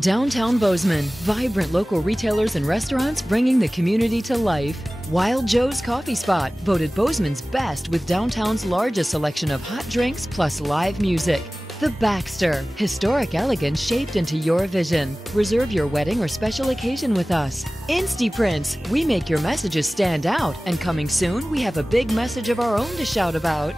Downtown Bozeman, vibrant local retailers and restaurants bringing the community to life. Wild Joe's Coffee Spot, voted Bozeman's best with downtown's largest selection of hot drinks plus live music. The Baxter, historic elegance shaped into your vision. Reserve your wedding or special occasion with us. Insty Prints, we make your messages stand out, and coming soon, we have a big message of our own to shout about.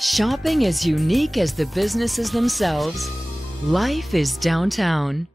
Shopping as unique as the businesses themselves. Life is downtown.